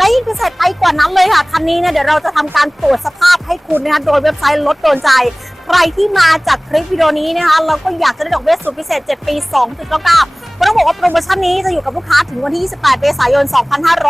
และยิ่งพิเศษไปกว่านั้นเลยค่ะ คันนี้เนี่ยเดี๋ยวเราจะทำการตรวจสภาพให้คุณนะคะโดยเว็บไซต์รถโดนใจ ใครที่มาจากคลิปวิดีโอนี้นะคะเราก็อยากจะได้ดอกเบี้ยสุดพิเศษ 7 ปี 2.99ก็ ต้องบอกว่าโปรโมชั่นนี้จะอยู่กับลูกค้าถึงวันที่ 28 เมษายน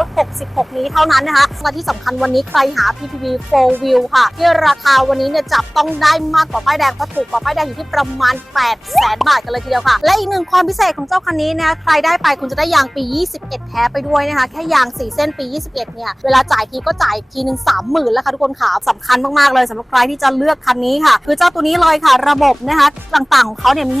2566 นี้เท่านั้นนะคะและที่สำคัญวันนี้ใครหา PPV 4 Wheel ค่ะ ที่ราคาวันนี้เนี่ยจับต้องได้มากกว่าป้ายแดงเพราะถูกกว่าป้ายแดงอยู่ที่ประมาณ8แสนบาทกันเลยทีเดียวค่ะ และอีกหนึ่งความพิเศษของเจ้าคันนี้นะใครได้ไปคุณจะได้ยางปี 21 แท้ไปด้วยนะคะ แค่ยาง 4 เส้นปี 21 เนี่ย เวลาจ่ายทีก็จ่ายทีหนึ่ง30,000 แล้วค่ะทุกคนค่ะสำคัญมากๆเลยสำหรับใครที่จะเลือกคันนี้ค่ะ คือเจ้าตัวนี้เลยค่ะ ระบบนะคะต่างๆของเขาเนี่ยมีใ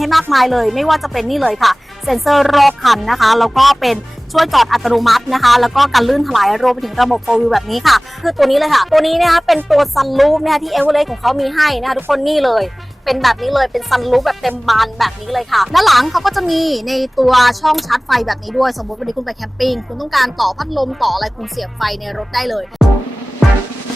ห้มากมายเลย ไม่ว่าจะเป็นนี่เลยค่ะเซ็นเซอร์รอบคันนะคะ แล้วก็เป็นช่วยจอดอัตโนมัตินะคะ แล้วก็การลื่นถลายรวมไปถึงระบบโฟวิวแบบนี้ค่ะ คือตัวนี้เลยค่ะ ตัวนี้นะคะเป็นตัวซันรูฟนะคะที่เอเวอเรสต์ของเขามีให้นะคะทุกคนนี่เลยเป็นแบบนี้เลยเป็นซันรูฟแบบเต็มบานแบบนี้เลยค่ะ ด้านหลังเขาก็จะมีในตัวช่องชาร์จไฟแบบนี้ด้วย สมมติวันนี้คุณไปแคมปิ้งคุณต้องการต่อพัดลมต่ออะไรคุณเสียบไฟในรถได้เลย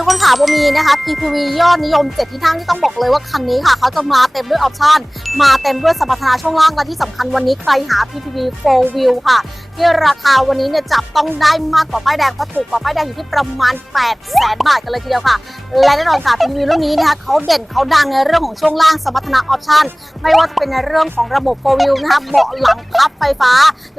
ทุกคนค่ะโบมีนะคะ PPV ยอดนิยม 7 ที่นั่งที่ต้องบอกเลยว่าคันนี้ค่ะ เขาจะมาเต็มด้วยออปชั่น มาเต็มด้วยสมรรถนะช่วงล่างและที่สำคัญวันนี้ใครหา PPV 4 Wheel ค่ะ ที่ราคาวันนี้เนี่ยจับต้องได้มากกว่าป้ายแดงเพราะถูกกว่าป้ายแดงอยู่ที่ประมาณ8แสนบาทกันเลยทีเดียวค่ะ และแน่นอนค่ะ PPV รุ่นนี้นะคะเขาเด่นเขาดังในเรื่องของช่วงล่างสมรรถนะออปชั่นไม่ว่าจะเป็นในเรื่องของระบบ4 Wheel นะคะเบาะหลังพับไฟฟ้า แ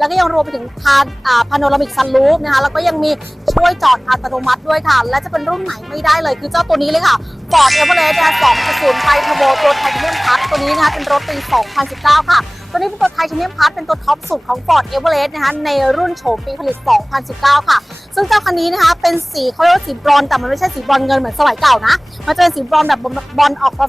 ล้วก็ยังรวมไปถึงพานพาโนรามิกซันรูฟนะคะแล้วก็ยังมีช่วยจอดอัตโนมัติด้วยค่ะ และจะเป็นรุ่นไหนไม่ได้เลยคือเจ้าตัวนี้เลยค่ะ Ford Everest นะคะ2.0ไทเทอร์โบตัวไทเทเนียมพัทตัวนี้นะคะเป็นรถปี 2019 ค่ะ ตัวนี้เป็นตัวไทเทเนียมพัทเป็นตัวท็อปสุดของ Ford Everest นะคะในรุ่นโฉมปีผลิต 2019 ค่ะ ซึ่งเจ้าคันนี้นะคะเป็นสีเขาเรียกว่าสีบรอนแต่มันไม่ใช่สีบรอนเงินเหมือนสมัยเก่านะมันจะเป็นสีบรอนแบบบอลออก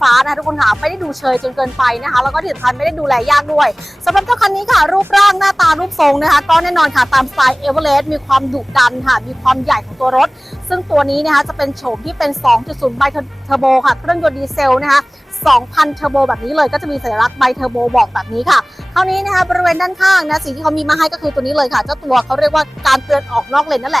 ฟ้าๆนะคะทุกคนค่ะไม่ได้ดูเชยจนเกินไปนะคะ แล้วก็ที่สำคัญไม่ได้ดูแลยากด้วยสำหรับเจ้าคันนี้ค่ะ รูปร่างหน้าตารูปทรงนะคะก็แน่นอนค่ะตามสไตล์เอเวอเรสต์มีความดุดันค่ะ มีความใหญ่ของตัวรถ ซึ่งตัวนี้นะคะจะเป็นโฉมที่เป็น 2.0 ไบเทอร์โบค่ะ เครื่องยนต์ดีเซลนะคะ 2,000 เทอร์โบแบบนี้เลยก็จะมีสัญลักษณ์ใบเทอร์โบบอกแบบนี้ค่ะคราวนี้นะคะบริเวณด้านข้างนะสิ่งที่เขามีมาให้ก็คือตัวนี้เลยค่ะเจ้าตัวเขาเรียกว่าการเตือนออกนอกเลนนั่นแหล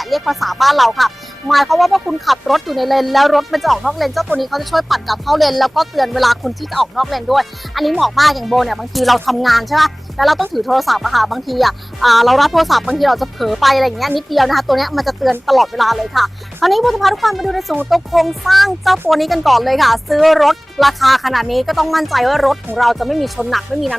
ะเรียกภาษาบ้านเราค่ะ หมายความว่าเมื่อคุณขับรถอยู่ในเลน แล้วรถมันจะออกนอกเลนเจ้าตัวนี้เขาจะช่วยปัดกลับเข้าเลนแล้วก็เตือนเวลาคุณที่จะออกนอกเลนด้วย อันนี้เหมาะมากอย่างโบเนี่ยบางทีเราทำงานใช่ไหมแล้วเราต้องถือโทรศัพท์อะค่ะบางทีอะอ่าเรารับโทรศัพท์บางทีเราจะเผลอไปอะไรอย่างเงี้ยนิดเดียวนะคะตัวนี้มันจะเตือนตลอดเวลาเลยค่ะคราวนี้ผมจะพาทุกคนมาดูในส่วนของตัวโครงสร้างเจ้าตัวนี้กันก่อนเลยค่ะ ซื้อรถราคาขนาดนี้ก็ต้องมั่นใจว่ารถของเราจะไม่มีชนหนักไม่มีน้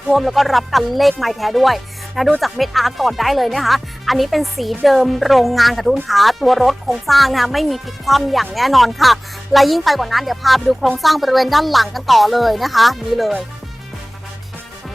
ำท่วมแล้วก็รับกันเลขไม้แท้ด้วยนะดูจากเม็ดอาร์ก่อนได้เลยนะคะ อันนี้เป็นสีเดิมโรงงานค่ะทุกคนค่ะตัวรถโครงสร้างนะคะไม่มีพลิกคว่ำอย่างแน่นอนค่ะ และยิ่งไปกว่านั้นเดี๋ยวพาไปดูโครงสร้างบริเวณด้านหลังกันต่อเลยนะคะ นี่เลย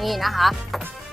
นี่นะคะ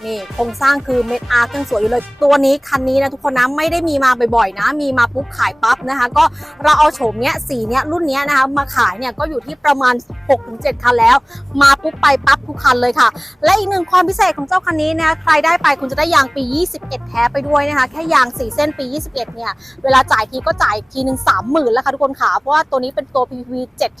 นี่โครงสร้างคือเม็ดอาร์ยังสวยอยู่เลย ตัวนี้คันนี้นะทุกคนนะไม่ได้มีมาบ่อยๆนะ มีมาปุ๊บขายปั๊บนะคะ ก็เราเอาโฉมเนี้ยสีเนี้ยรุ่นเนี้ยนะคะมาขายเนี่ยก็อยู่ที่ประมาณ 6-7 คันแล้ว มาปุ๊บไปปั๊บทุกคันเลยค่ะ และอีกหนึ่งความพิเศษของเจ้าคันนี้นะคะใครได้ไปคุณจะได้ยางปี 21 แท้ไปด้วยนะคะ แค่ยาง4เส้นปี 21 เนี่ยเวลาจ่ายทีก็จ่ายทีหนึ่ง30,000แล้วค่ะทุกคนค่ะเพราะว่าตัวนี้เป็นตัว PPV 7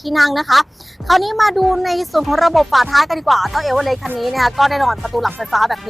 ที่นั่งนะคะ คราวนี้มาดูในส่วนของระบบฝาท้ายกันดีกว่าเจ้าเอเวอเรสต์คันนี้นะคะก็แน่นอนประตูหลังไฟฟ้าแบบนี้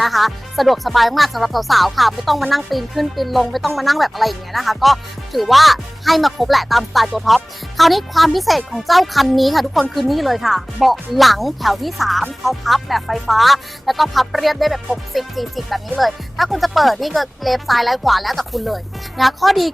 นะคะ สะดวกสบายมากสำหรับสาวๆค่ะไม่ต้องมานั่งปีนขึ้นปีนลงไม่ต้องมานั่งแบบอะไรอย่างเงี้ยนะคะ ก็ถือว่าให้มาครบแหละตามสไตล์ตัวท็อปคราวนี้ความพิเศษของเจ้าคันนี้ค่ะ ทุกคนคือนี่เลยค่ะ เบาะหลังแถวที่ 3เขาพับแบบไฟฟ้า แล้วก็พับเรียบได้แบบ 60 40 แบบนี้เลย ถ้าคุณจะเปิดนี่ก็เลฟซ้ายไลขวาแล้วแต่คุณเลยนะข้อดี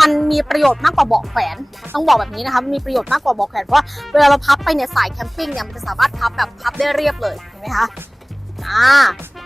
มันมีประโยชน์มากกว่าเบาะแขวนต้องบอกแบบนี้นะคะมีประโยชน์มากกว่าเบาะแขวนเพราะว่าเวลาเราพับไปเนี่ยสายแคมปิ้งเนี่ยมันจะสามารถพับแบบพับได้เรียบเลยเห็นไหมคะ อ่า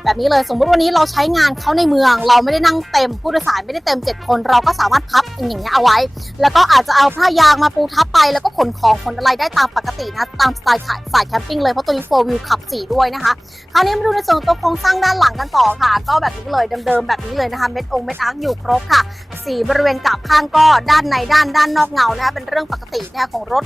แบบนี้เลยสมมติวันนี้เราใช้งานเขาในเมือง เราไม่ได้นั่งเต็มผู้โดยสารไม่ได้เต็ม 7 คน เราก็สามารถพับอย่างเงี้ยเอาไว้ แล้วก็อาจจะเอาผ้ายางมาปูทับไป แล้วก็ขนของขนอะไรได้ตามปกตินะตามสไตล์ขายสายแคมปิ้งเลยเพราะตัวนี้4 wheel ขับ4ด้วยนะคะคราวนี้มาดูในส่วนตัวโครงสร้างด้านหลังกันต่อค่ะ ก็แบบนี้เลยเดิมๆแบบนี้เลยนะคะเม็ดองเม็ดอาร์คอยู่ครบค่ะ สีบริเวณกาบข้างก็ด้านในด้านด้านนอกเงานะคะเป็นเรื่องปกตินะคะของรถ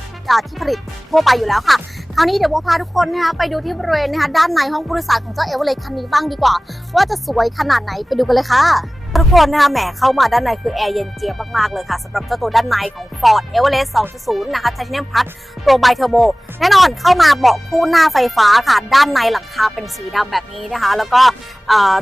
ที่ผลิตทั่วไปอยู่แล้วค่ะ คราวนี้เดี๋ยวโบพาทุกคนนะคะไปดูที่บริเวณนะคะด้านในห้องผู้โดยสารของเจ้าเอเวอเรสต์คันนี้บ้างดีกว่า ว่าจะสวยขนาดไหนไปดูกันเลยค่ะ ทุกคนนะคะแหมเข้ามาด้านในคือแอร์เย็นเจี๊ยบมาก ๆ เลยค่ะสำหรับเจ้าตัวด้านในของ Ford Everest 2.0 นะคะ Titanium Plus ตัวไบเทอร์โบแน่นอนเข้ามาเบาะคู่หน้าไฟฟ้าค่ะ ด้านในหลังคาเป็นสีดำแบบนี้นะคะ แล้วก็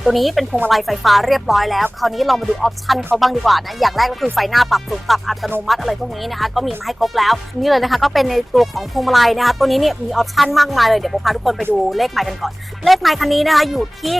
ตัวนี้เป็นพวงมาลัยไฟฟ้าเรียบร้อยแล้ว คราวนี้เรามาดูออปชันเขาบ้างดีกว่านะ อย่างแรกก็คือไฟหน้าปรับสูงปรับอัตโนมัติอะไรพวกนี้นะคะ ก็มีมาให้ครบแล้ว นี่เลยนะคะก็เป็นในตัวของพวงมาลัยนะคะ ตัวนี้เนี่ยมีออปชันมากมายเลย เดี๋ยวโบพาทุกคนไปดูเลขหมายกันก่อน เลขไมล์คันนี้นะคะอยู่ที่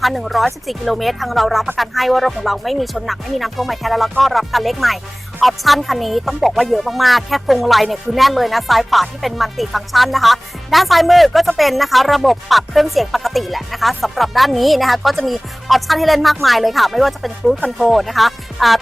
91,114กิโลเมตรทางเรารับประกันให้ว่ารถของเราไม่มีชนหนักไม่มีน้ำท่วมไม้แท้แล้วก็รับกันเลขใหม่ออปชันคันนี้ต้องบอกว่าเยอะมากๆ แค่พวงมาลัยเนี่ยคือแน่นเลยนะ ซ้ายขวาที่เป็นมัลติฟังก์ชันนะคะ ด้านซ้ายมือก็จะเป็นนะคะ ระบบปรับเครื่องเสียงปกติแหละนะคะสำหรับด้านนี้นะคะก็จะมีออปชันให้เล่นมากมายเลยค่ะ ไม่ว่าจะเป็น cruise control นะคะ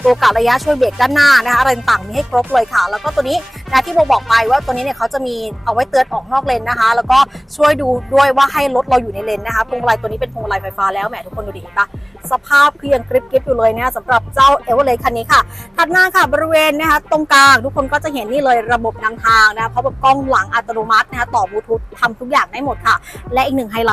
ตัวกะระยะช่วยเบรกด้านหน้านะคะอะไรต่างๆมีให้ครบเลยค่ะ แล้วก็ตัวนี้ นะที่โบบอกไปว่าตัวนี้เนี่ยเขาจะมีเอาไว้เตือนออกนอกเลนนะคะ แล้วก็ช่วยดูด้วยว่าให้รถเราอยู่ในเลนนะคะพวงมาลัยตัวนี้เป็นพวงมาลัยไฟฟ้าแล้วแหมทุกคนดูดิเห็นปะสภาพคือยังกริบกริบอยู่เลยนะสำหรับเจ้าเอเวอรสต์คันนี้ค่ะถัดมาค่ะบริเวณนะคะตรงกลางทุกคนก็จะเห็นนี่เลยระบบนำทางนะคะเพราะแบบกล้องหลังอัตโนมัตินะคะต่อบลูทูธทำทุกอย่างได้หมดค่ะ และอีกหนึ่งไฮไล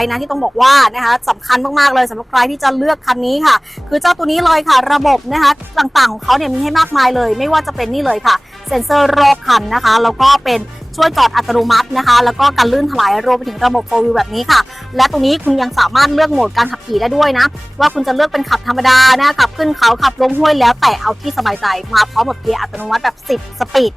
ท์นะที่ต้องบอกว่านะคะสำคัญมากๆเลยสำหรับใครที่จะเลือกคันนี้ค่ะ คือเจ้าตัวนี้เลยค่ะ ระบบนะคะต่างๆของเขาเนี่ยมีให้มากมายเลย ไม่ว่าจะเป็นนี่เลยค่ะ เซ็นเซอร์รอบคันนะคะ แล้วก็เป็นช่วยจอดอัตโนมัตินะคะ แล้วก็การลื่นถลายรวมไปถึงระบบโฟวิวแบบนี้ค่ะ และตรงนี้คุณยังสามารถเลือกโหมดการขับขี่ได้ด้วยนะ ว่าคุณจะเลือกเป็นขับธรรมดานะขับขึ้นเขาขับลงห้วยแล้วแต่เอาที่สบายใจมาพร้อมกับเกียร์อัตโนมัติแบบ 10 สปีด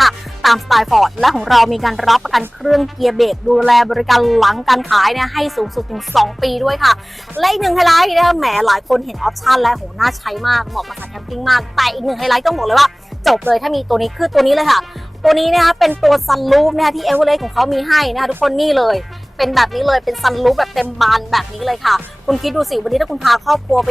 ค่ะ ตามสไตล์ฟอร์ดและของเรามีการรับประกันเครื่องเกียร์เบรกดูแลบริการหลังการขายเนี่ยให้สูงสุดถึง 2 ปีด้วยค่ะ และอีกหนึ่งไฮไลท์นะคะแหมหลายคนเห็นออปชันแล้วโหน่าใช้มากเหมาะกับสายแคมปิ้งมาก แต่อีกหนึ่งไฮไลท์ต้องบอกเลยว่า จบเลยถ้ามีตัวนี้คือตัวนี้เลยค่ะ ตัวนี้นะคะเป็นตัวซันรูฟนะคะที่เอเวอเรสต์ของเขามีให้นะคะทุกคนนี่เลยเป็นแบบนี้เลยเป็นซันรูฟแบบเต็มบานแบบนี้เลยค่ะ คุณคิดดูสิวันนี้ถ้าคุณพาครอบครัวไป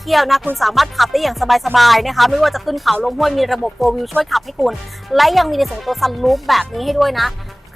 เที่ยวนะคุณสามารถขับได้อย่างสบายๆนะคะ ไม่ว่าจะขึ้นเขาลงห้วยมีระบบโฟวิวช่วยขับให้คุณ และยังมีในส่วนตัวซันรูฟแบบนี้ให้ด้วยนะ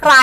ใคร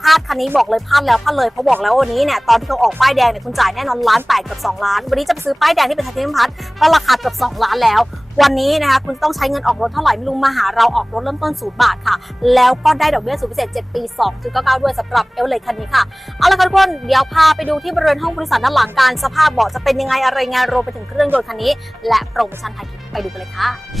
พลาดคันนี้บอกเลยพลาดแล้วพลาดเลยเพราะบอกแล้ววันนี้เนี่ยตอนที่เขาออกป้ายแดงเนี่ยคุณจ่ายแน่นอนล้านแปดกับ2ล้าน วันนี้จะไปซื้อป้ายแดงที่เป็นไทเทเนียมพัทก็ราคาเกือบ2ล้านแล้ว วันนี้นะคะคุณต้องใช้เงินออกรถเท่าไหร่ไม่รู้มาหาเราออกรถเริ่มต้นศูนย์บาทค่ะ แล้วก็ได้ดอกเบี้ยศูนย์พิเศษ 7 ปี 2.99 ด้วยสำหรับเอลเลคันนี้ค่ะ เอาละค่ะทุกคนเดี๋ยวพาไปดูที่บริเวณห้องบริษัทด้านหลังการสภาพเบาะจะเป็นยังไงอะไรไงรวมไปถึงเครื่องยนต์คันนี้ และโปรโมชั่นไทยไปดูกันเลยค่ะเ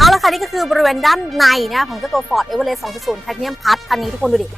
อาละค่ะนี่ก็คือบริเวณด้านในนะของเจ้าตัว Ford Everest 2.0 Titanium Plus คันนี้ทุกคนดูดิ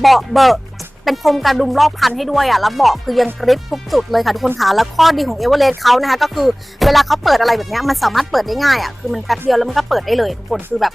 เบาะเบอะ เป็นพรมกระดุมรอบพันให้ด้วยอะแล้วเบาะคือยังกริปทุกจุดเลยค่ะทุกคนค่ะแล้วข้อดีของเอเวอเรสต์เขานะคะก็คือเวลาเขาเปิดอะไรแบบนี้มันสามารถเปิดได้ง่ายอะคือมันแป๊บเดียวแล้วมันก็เปิดได้เลย ทุกคนคือแบบ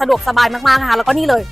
สะดวกสบายมากๆนะคะแล้วก็นี่เลย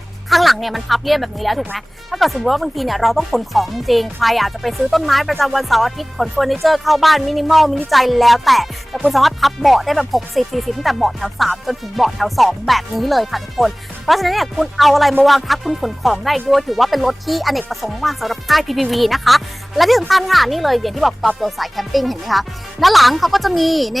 ข้างหลังเนี่ยมันพับเรียบแบบนี้แล้วถูกไหมถ้าเกิดสมมติว่าบางทีเนี่ยเราต้องขนของจริงใครอาจจะไปซื้อต้นไม้ประจำวันเสาร์อาทิตย์ขนเฟอร์นิเจอร์เข้าบ้านมินิมอลมินิใจแล้วแต่แต่คุณสามารถพับเบาะได้แบบ 60 40ตั้งแต่เบาะแถว 3 จนถึงเบาะแถว 2 แบบนี้เลยค่ะทุกคน เพราะฉะนั้นเนี่ยคุณเอาอะไรมาวางทับคุณขนของได้ด้วยถือว่าเป็นรถที่อเนกประสงค์มากสำหรับค่าย PPV นะคะ และที่สำคัญค่ะนี่เลยอย่างที่บอกตอบโจทย์สายแคมปิ้งเห็นไหมคะด้านหลังเขาก็จะมีใน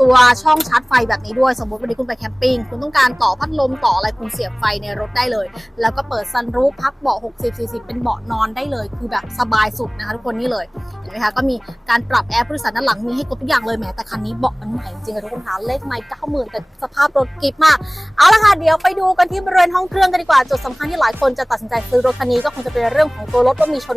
ตัวช่องชาร์จไฟแบบนี้ด้วย สมมติวันนี้คุณไปแคมปิ้งคุณต้องการต่อพัดลมต่ออะไรคุณเสียบไฟในรถได้เลยแล้วก็เปิดซันรูฟพับเบาะ60 40 เป็นเบาะนอนได้เลย คือแบบสบายสุดนะคะทุกคนนี่เลย เห็นไหมคะก็มีการปรับแอร์ผู้โดยสารด้านหลังมีให้ครบทุกอย่างเลยแหมแต่คันนี้เบาะมันใหม่จริงค่ะทุกคนคะเลขไม่เก้าหมื่นแต่สภาพรถกริบมาก เอาละค่ะเดี๋ยวไปดูกันที่บริเวณห้องเครื่องกันดีกว่าจุดสำคัญที่หลายคนจะตัดสินใจซื้อรถคันนี้ก็คงจะเป็นเรื่องของตัวรถว่ามีชน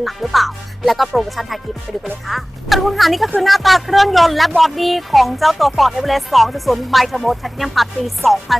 หนักหรือเปล่า แล้วก็โปรโมชั่นทายคลิปไปดูกันเลยค่ะทุกคนค่ะนี่ก็คือหน้าตาเครื่องยนต์และบอดี้ของเจ้าตัว Ford Everest 2.0 Bi Turbo Titanium Plus ปี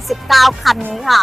2019 คันนี้ค่ะ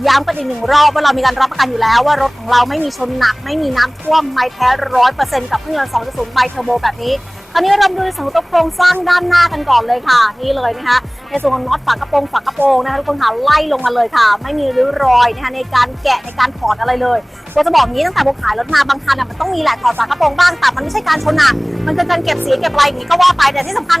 ย้ำกันอีกหนึ่งรอบว่าเรามีการรับประกันอยู่แล้วว่ารถของเราไม่มีชนหนัก ไม่มีน้ำท่วมไม่แท้ร้อยเปอร์เซ็นต์กับเครื่องยนต์2.0 Bi Turbo แบบนี้คราวนี้เรามดูในส่วนของตัวโครงสร้างด้านหน้ากันก่อนเลยค่ะ นี่เลยนะคะในส่วนของน็อตฝากระโปรงฝากระโปรงนะคะทุกคนค่ะไล่ลงมาเลยค่ะ ไม่มีริ้วรอยนะคะในการแกะในการถอดอะไรเลยก็จะบอกงี้ตั้งแต่โบขายรถมาบางคันอะมันต้องมีแหละถอดฝากระโปรงบ้างแต่มันไม่ใช่การชนหนักมันคือการเก็บสีเก็บอะไรอย่างนี้ก็ว่าไปแต่ที่สำคัญ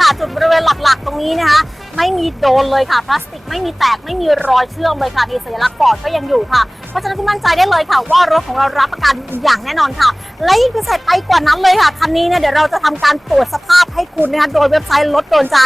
ค่ะจุดบริเวณหลักๆ ตรงนี้นะคะ ไม่มีโดนเลยค่ะพลาสติกไม่มีแตกไม่มีรอยเชื่อมเลยค่ะมีสัญลักษณ์ฟอร์ดก็ยังอยู่ค่ะ เพราะฉะนั้นคุณมั่นใจได้เลยค่ะ ว่ารถของเรารับประกันอย่างแน่นอนค่ะ และยิ่งพิเศษไปกว่านั้นเลยค่ะคันนี้เนี่ยเดี๋ยวเราจะทำการตรวจสภาพให้คุณนะคะโดยเว็บไซต์รถโดนใจ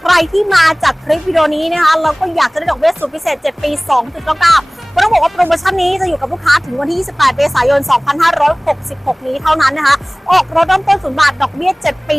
ใครที่มาจากคลิปวิดีโอนี้นะคะเราก็อยากจะได้ดอกเบี้ยสุดพิเศษ 7 ปี 2.99 ก็ต้องบอกว่าโปรโมชั่นนี้จะอยู่กับลูกค้าถึงวันที่ 28 เมษายน 2566 นี้เท่านั้นนะคะ ออกรถเริ่มต้นศูนย์บาท ดอกเบี้ย 7 ปี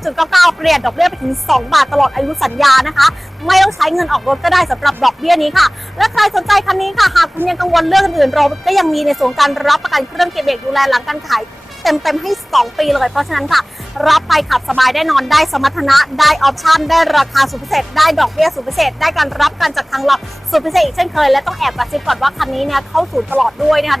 2.99 เปลี่ยนดอกเบี้ยไปถึง 2 บาทตลอดอายุสัญญานะคะ ไม่ต้องใช้เงินออกรถก็ได้สำหรับดอกเบี้ยนี้ค่ะ และใครสนใจคันนี้ค่ะ หากคุณยังกังวลเรื่องอื่นๆเราก็ยังมีในส่วนการรับประกันเครื่องเกียร์เบรกดูแลหลังการขาย เต็มๆให้ 2 ปีเลย เพราะฉะนั้นค่ะ รับไปขับสบายได้นอนได้สมรรถนะได้ออปชั่นได้ราคาสุดพิเศษ ได้ดอกเบี้ยสุดพิเศษ ได้การรับการจัดทางเราสุดพิเศษอีกเช่นเคยและต้องแอบกระซิบก่อนว่าคันนี้เนี่ยเข้าศูนย์ตลอดด้วยนะคะ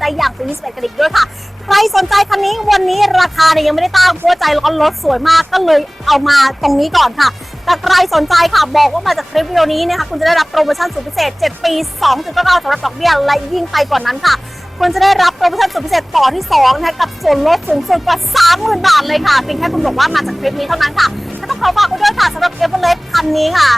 ได้อย่างฟรีสเปกระดิกด้วยค่ะ ใครสนใจคันนี้วันนี้ราคาเนี่ยยังไม่ได้ตั้งเพราะว่าใจร้อนรถสวยมากก็เลยเอามาตรงนี้ก่อนค่ะแต่ใครสนใจค่ะบอกว่ามาจากคลิปวิดีโอนี้นะคะคุณจะได้รับโปรโมชั่นสุดพิเศษ 7 ปี 2.99สำหรับดอกเบี้ยและยิ่งไปกว่านั้นค่ะคุณจะได้รับโปรโมชั่นสุดพิเศษต่อที่2นะคะกับส่วนลดสูงสุดกว่า 30,000 บาทเลยค่ะเพียงแค่คุณบอกว่ามาจากคลิปนี้เท่านั้นค่ะก็ต้องขอฝากคุณด้วยค่ะสำหรับเอเวอเรสต์คันนี้ค่ะ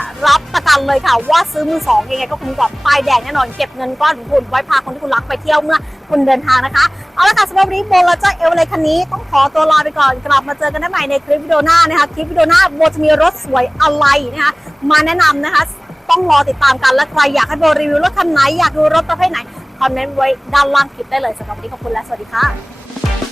รับประกันเลยค่ะว่าซื้อมือสองยังไงก็คุ้มกว่าป้ายแดงแน่นอนเก็บเงินก้อนของคุณไว้พาคนที่คุณรักไปเที่ยวเมื่อ คุณเดินทางนะคะ เอาละค่ะสำหรับวันนี้โบและเจ้าเอลเลย์คันนี้ต้องขอตัวลาไปก่อน กลับมาเจอกันได้ใหม่ในคลิปวิดีโอหน้านะคะคลิปวิดีโอหน้าโบจะมีรถสวยอะไรนะคะมาแนะนำนะคะ ต้องรอติดตามกันและใครอยากให้โบรีวิวรถคันไหนอยากดูรถประเภทไหนคอมเมนต์ไว้ด้านล่างคลิปได้เลยสำหรับวันนี้ขอบคุณและสวัสดีค่ะ